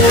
We'll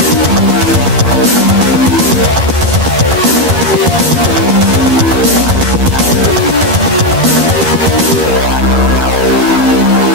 be.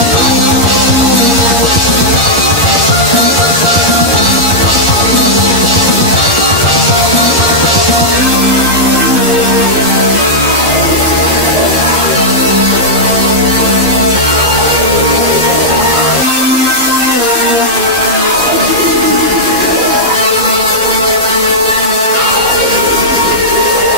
Oh.